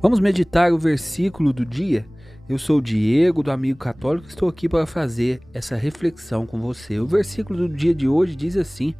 Vamos meditar o versículo do dia? Eu sou o Diego, do Amigo Católico, estou aqui para fazer essa reflexão com você. O versículo do dia de hoje diz assim: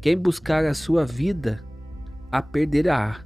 Quem buscar a sua vida, a perderá.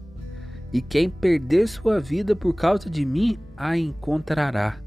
E quem perder sua vida por causa de mim, a encontrará.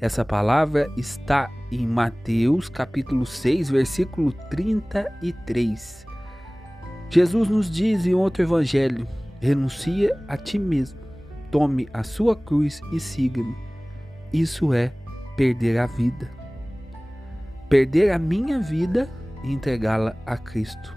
Essa palavra está em Mateus capítulo 6, versículo 33. Jesus nos diz em outro evangelho: renuncia a ti mesmo, tome a sua cruz e siga-me. Isso é perder a vida. Perder a minha vida e entregá-la a Cristo.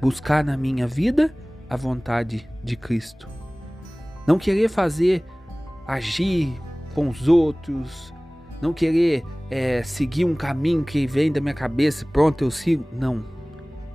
Buscar na minha vida a vontade de Cristo. Não querer fazer, agir com os outros, não querer é, seguir um caminho que vem da minha cabeça, pronto, eu sigo. Não.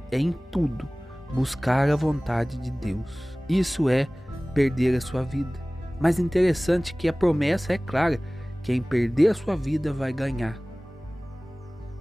É em tudo buscar a vontade de Deus. Isso é perder a sua vida. Mas interessante que a promessa é clara: quem perder a sua vida vai ganhar.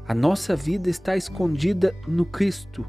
A nossa vida está escondida no Cristo.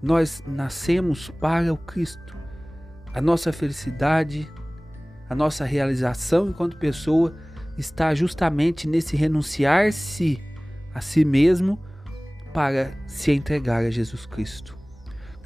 Nós nascemos para o Cristo. A nossa felicidade, a nossa realização enquanto pessoa está justamente nesse renunciar-se a si mesmo para se entregar a Jesus Cristo.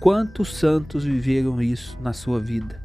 Quantos santos viveram isso na sua vida?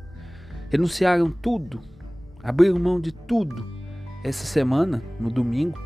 Renunciaram tudo, abriram mão de tudo. Essa semana, no domingo,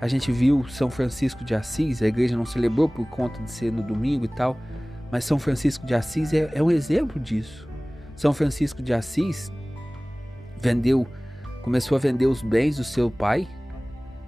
a gente viu São Francisco de Assis, a igreja não celebrou por conta de ser no domingo e tal, mas São Francisco de Assis é, é um exemplo disso. São Francisco de Assis vendeu, começou a vender os bens do seu pai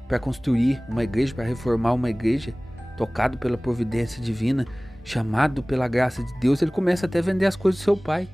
para construir uma igreja, para reformar uma igreja, tocado pela providência divina chamado pela graça de Deus, ele começa até a vender as coisas do seu pai.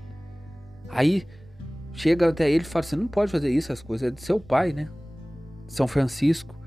Aí chega até ele e fala: Você não pode fazer isso, as coisas é de seu pai, né? São Francisco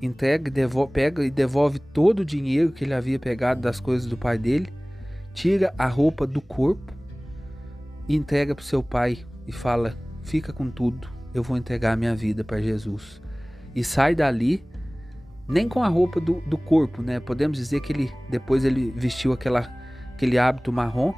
entrega, devolve, pega e devolve todo o dinheiro que ele havia pegado das coisas do pai dele, tira a roupa do corpo e entrega para o seu pai e fala: Fica com tudo, eu vou entregar a minha vida para Jesus. E sai dali nem com a roupa do, do corpo, né? Podemos dizer que ele depois ele vestiu aquela, aquele hábito marrom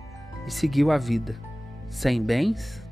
e seguiu a vida sem bens,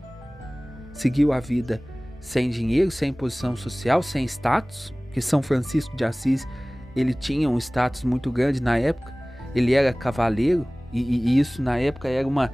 seguiu a vida sem dinheiro, sem posição social, sem status, que São Francisco de Assis ele tinha um status muito grande na época, ele era cavaleiro e, e isso na época era uma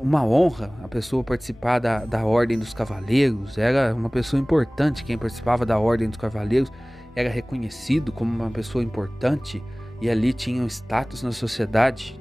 uma honra a pessoa participar da, da Ordem dos Cavaleiros, era uma pessoa importante quem participava da Ordem dos Cavaleiros era reconhecido como uma pessoa importante e ali tinha um status na sociedade.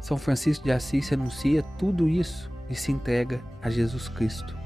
São Francisco de Assis renuncia tudo isso e se entrega a Jesus Cristo.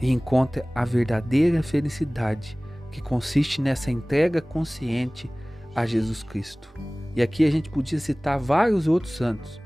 E encontra a verdadeira felicidade que consiste nessa entrega consciente a Jesus Cristo. E aqui a gente podia citar vários outros santos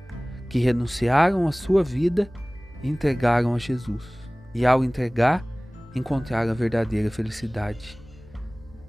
que renunciaram à sua vida e entregaram a Jesus. E ao entregar, encontraram a verdadeira felicidade.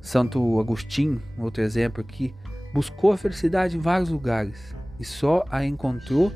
Santo Agostinho, outro exemplo aqui, buscou a felicidade em vários lugares e só a encontrou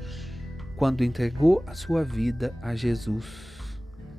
quando entregou a sua vida a Jesus.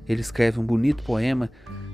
Ele escreve um bonito poema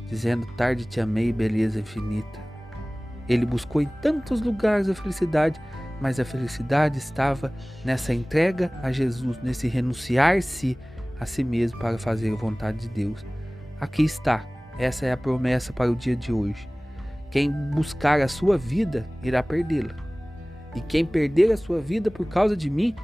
dizendo: Tarde te amei, beleza infinita. Ele buscou em tantos lugares a felicidade, mas a felicidade estava nessa entrega a Jesus, nesse renunciar-se a si mesmo para fazer a vontade de Deus. Aqui está, essa é a promessa para o dia de hoje. Quem buscar a sua vida irá perdê-la. E quem perder a sua vida por causa de mim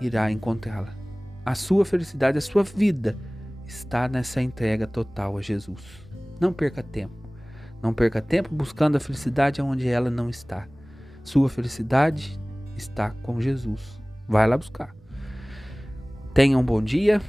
irá encontrá-la. A sua felicidade, a sua vida está nessa entrega total a Jesus. Não perca tempo. Não perca tempo buscando a felicidade onde ela não está. Sua felicidade está com Jesus. Vai lá buscar. Tenha um bom dia.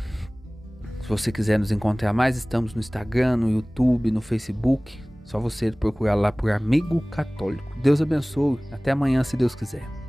Se você quiser nos encontrar mais, estamos no Instagram, no YouTube, no Facebook. Só você procurar lá por Amigo Católico. Deus abençoe. Até amanhã, se Deus quiser.